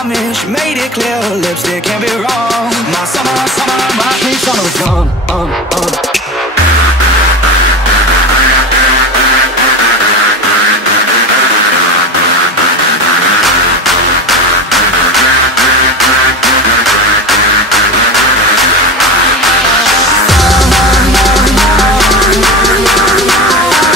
promise, she made it clear, lipstick can't be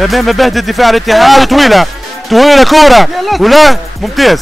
امام بهد الدفاع الاتحاد طويلة. طويلة كورة. ولا؟ ممتاز.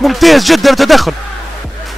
ممتاز جدا التدخل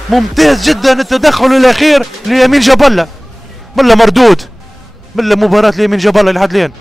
ممتاز جدا التدخل الأخير ليمين جبله بلا مردود. بلا مباراة ليمين جبله لحد الان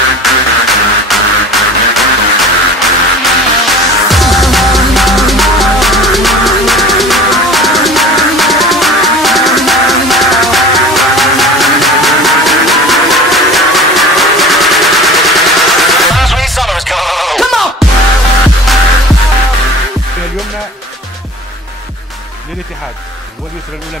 للاتحاد واليسرى الأولى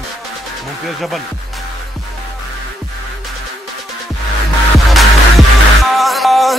ممتاز جبل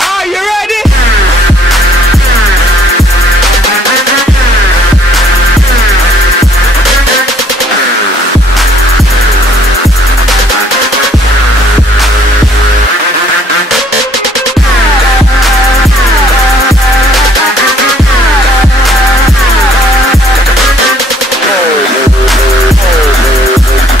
Are you ready?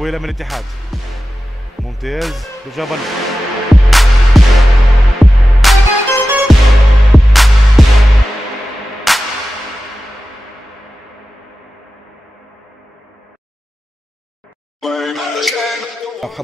طويلة من الاتحاد. ممتاز. بجبل.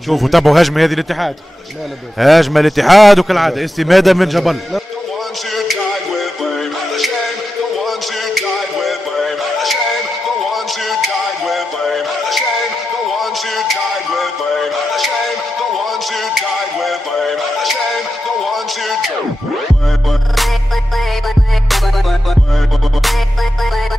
شوفوا تابعوا هجمة هذه الاتحاد. هجمة الاتحاد وكالعادة استمادة من جبل.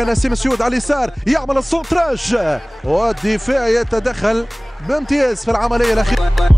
نسيم سيود على اليسار يعمل ال centrage والدفاع يتدخل. بامتياز في العملية الأخيرة.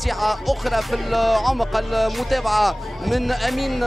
توزيعة أخرى في العمق المتابعة من أمين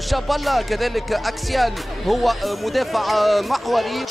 جابلا كذلك أكسيال هو مدافع محوري.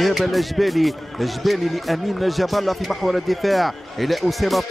إيهاب الجبالي الجبالي لأمين جبالة في محور الدفاع إلى أسامة.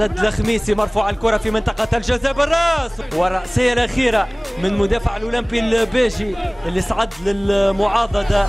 سند الخميسي مرفوع الكرة في منطقة الجزاء بالراس. والرأسية الأخيرة من مدافع الأولمبي البيجي اللي صعد للمعاضدة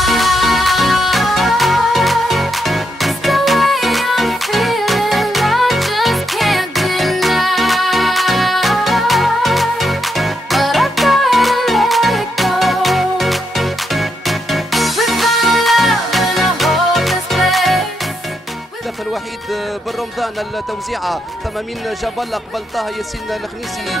بالرمضان التوزيعة ثمامين جبل قبل طه ياسين الخنيسي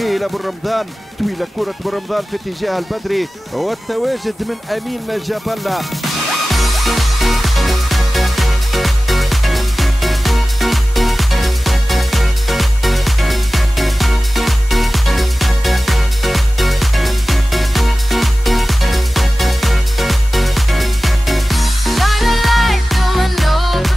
إلى أبو رمضان طويلة كرة أبو رمضان في اتجاه البدري والتواجد من أمين جبلة